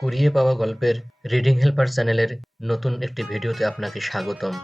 কুড়িয়ে পাওয়া গল্পের রিডিং হেল্পার চ্যানেলের নতুন একটি ভিডিওতে আপনাকে স্বাগতম।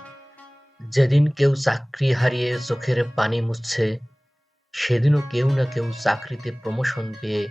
যেদিন কেউ চাকরি হারিয়ে চোখের পানি মুছছে, সেদিনও কেউ না কেউ চাকরিতে প্রমোশন পেয়ে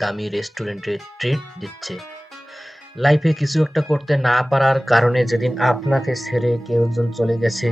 দামি রেস্টুরেন্টে ট্রিট দিচ্ছে। লাইফে কিছু একটা করতে না পারার কারণে যেদিন আপনাকে ছেড়ে কেউ একজন চলে গেছে,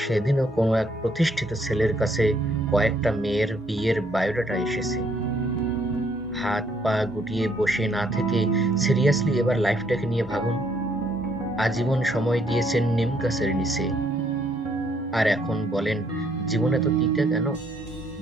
সেদিনও কোনো এক প্রতিষ্ঠিত ছেলের কাছে কয়েকটা মেয়ের বিয়ের বায়োডাটা এসেছে। হাত পা গুটিয়ে বসে না থেকে সিরিয়াসলি এবার লাইফটাকে নিয়ে ভাবুন। আজীবন সময় দিয়েছেন নিম গাছের নিচে। আর এখন বলেন, জীবন এত তিতে কেন?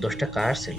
দোষটা কার ছিল?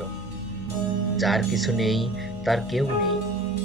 যার কিছু নেই, তার কেউ নেই।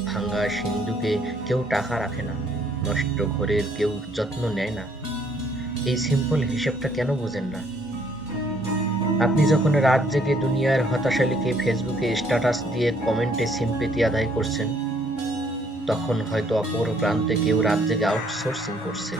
ভাঙ্গা সিন্ধুকে কেউ টাকা রাখে না, নষ্ট ঘরের কেউ যত্ন নেয় না। এই সিম্পল হিসেবটা কেন বোঝেন না? আপনি যখন রাত জেগে দুনিয়ার হতাশা লিখে ফেসবুকে স্ট্যাটাস দিয়ে কমেন্টে সিম্পেতি আদায় করছেন, তখন হয়তো অপর প্রান্তে কেউ রাত জেগে আউটসোর্সিং করছে।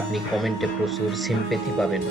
আপনি কমেন্টে প্রচুর সিম্পেতি পাবেন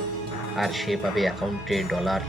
আর সে পাবে অ্যাকাউন্টে ডলার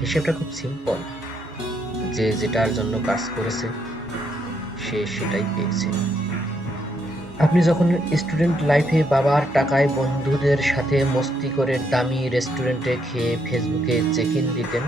হিসেবটা খুব সিম্পল যে যেটার জন্য কাজ করেছে, সে সেটাই পেয়েছে। আপনি যখন স্টুডেন্ট লাইফে বাবার টাকায় বন্ধুদের সাথে মস্তি করে দামি রেস্টুরেন্টে খেয়ে ফেসবুকে চেক ইন দিতেন,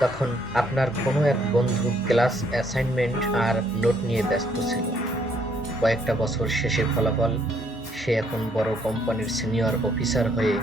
তখন আপনার কোনো এক বন্ধু ক্লাস অ্যাসাইনমেন্ট আর নোট নিয়ে ব্যস্ত ছিল। কয়েকটা বছর শেষে ফলাফল, সে এখন বড় কোম্পানির সিনিয়র অফিসার হয়ে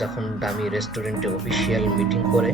যখন দামি রেস্টুরেন্টে অফিসিয়াল মিটিং করে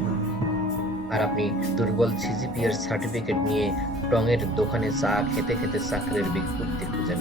আর আপনি দুর্বল সিজিপিএর সার্টিফিকেট নিয়ে টঙের দোকানে চা খেতে খেতে চাকরির বিজ্ঞপ্তি খুঁজেন।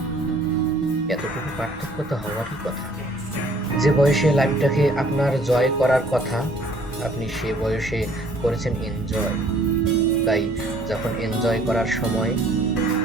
এতটুকু পার্থক্য তো হওয়ারই কথা। যে বয়সে লাইফটাকে আপনার জয় করার কথা আপনি সে বয়সে করেছেন এনজয় তাই যখন এনজয় করার সময়,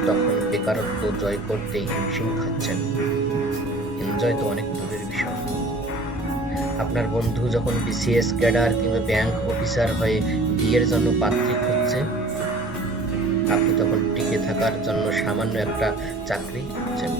তখন বেকারত্ব জয় করতেই হিমশিম খাচ্ছেন। এনজয় তো অনেক দূরের বিষয়। আপনার বন্ধু যখন বিসিএস ক্যাডার কিংবা ব্যাংক অফিসার হয়ে বিয়ের জন্য পাত্রী খুঁজছে, আপনি তখন টিকে থাকার জন্য সামান্য একটা চাকরি খুঁজছেন।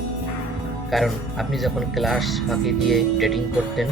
কারণ আপনি যখন ক্লাস ফাঁকি দিয়ে ডেটিং করতেন,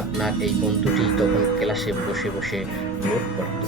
আপনার এই বন্ধুটি তখন ক্লাসে বসে বসে নোট করত।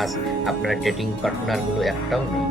আজ আপনার ডেটিং পার্টনারগুলো একটাও নেই,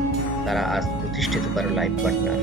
তারা আজ প্রতিষ্ঠিত কারও লাইফ পার্টনার।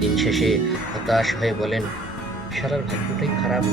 দিন শেষে হতাশ হয়ে বলেন সারার ভাগ্যটাই খারাপ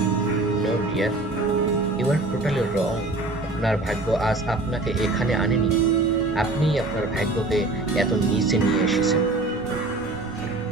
no dear you are totally wrong আপনার ভাগ্য আজ আপনাকে এখানে আনেনি। আপনিই আপনার ভাগ্যকে এত নিচে নিয়ে এসেছেন।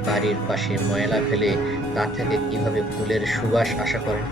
বাড়ির পাশে ময়লা ফেলে তা থেকে কীভাবে ফুলের সুবাস আশা করেন?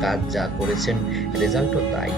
কাজ যা করেছেন রেজাল্টও তাই।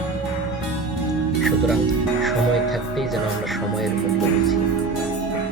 সুতরাং সময় থাকতেই যেন আমরা সময়ের মূল্য বুঝি।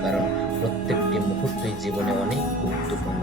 কারণ প্রত্যেকটি মুহূর্তই জীবনে অনেক গুরুত্বপূর্ণ।